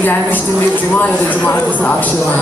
Cuma ya da Cumartesi akşamı.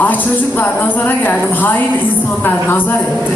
Ah çocuklar nazara geldim. Hain insanlar nazar etti.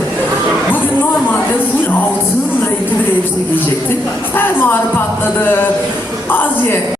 Bugün normalde full altın renkli bir elbise giyecektik. Fermuarı patladı. Az ye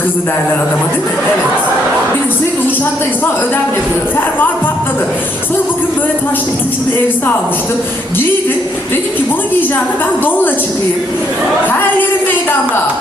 kızı derler adama değil mi? Evet. Bir de sürekli uçaktayız falan ödem yapıyor. Fermuar patladı. Sonra bugün böyle taşlı tuşlu bir elbise almıştım. Giydi. Dedim ki bunu giyeceğim de ben donla çıkayım. Her yerim meydanda.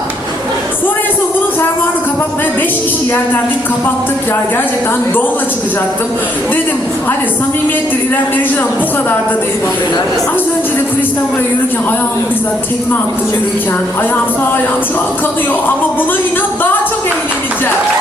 Fermuarını kapatmaya beş kişi yeltendik kapattık ya. Gerçekten donla çıkacaktım. Dedim hani samimiyettir İrem Derici'den bu kadar da değil. Az önce de kulisten buraya yürürken ayağım güzel tekme attım yürürken. Ayağım sağ ayağım şu an kanıyor ama buna inat daha çok eğleneceğim.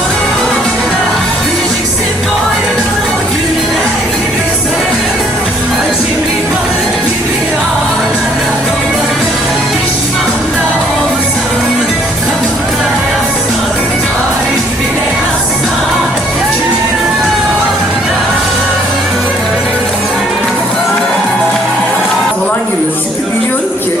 Falan giriyor. Çünkü biliyorum ki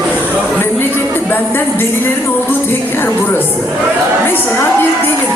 memlekette benden delilerin olduğu tek yer burası. Mesela bir deli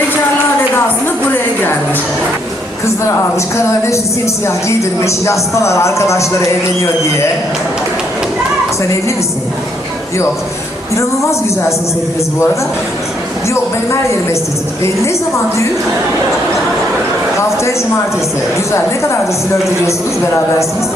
bekarlığa vedasında buraya gelmiş. Kızlara almış, karavanesi simsiyah giydirmiş, yastalar arkadaşları evleniyor diye. Sen evli misin? Yok. İnanılmaz güzelsiniz hepiniz bu arada. Yok benim her yerim estetik. E, ne zaman düğün? Haftaya cumartesi. Güzel. Ne kadardır flört ediyorsunuz, berabersiniz?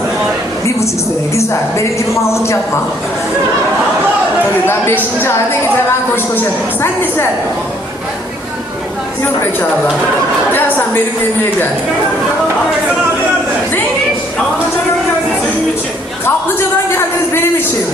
Bir buçuk sene. Güzel. Benim gibi mallık yapma. Tabii ben beşinci ayda git hemen koş koşa. Sen ne sen? Yok bekarlar. Gel sen benim yemeğe gel. Neymiş? Kaplıcadan geldiniz benim için.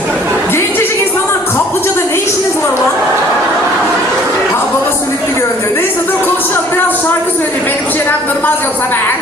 Ben.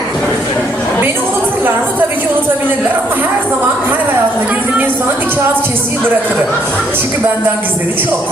Beni unuturlar mı? Tabii ki unutabilirler ama her zaman her hayatında bildiğim insana bir kağıt kesiği bırakırım. Çünkü benden güzeli çok.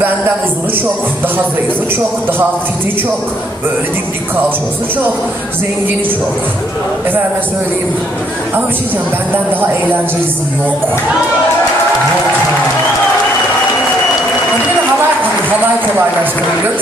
Benden uzunu çok. Daha zayıfı çok. Daha fiti çok. Böyle dimdik kalçosu çok. Zengini çok. Efendime söyleyeyim. Ama bir şey diyeceğim benden daha eğlencelisi yok. Yok. Bir de halay, halay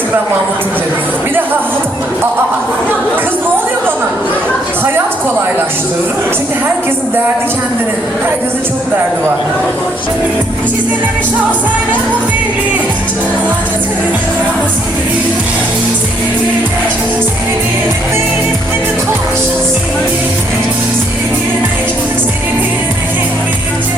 çünkü ben Mahmut Tuncer'im. Bir de ha, ha, a, a, kız ne oluyor bana? Hayat kolaylaştırır. Çünkü herkesin derdi kendine. Herkesin çok derdi var. Çizilemiş olsaydı bu filmi Canım acıtırdı ama seni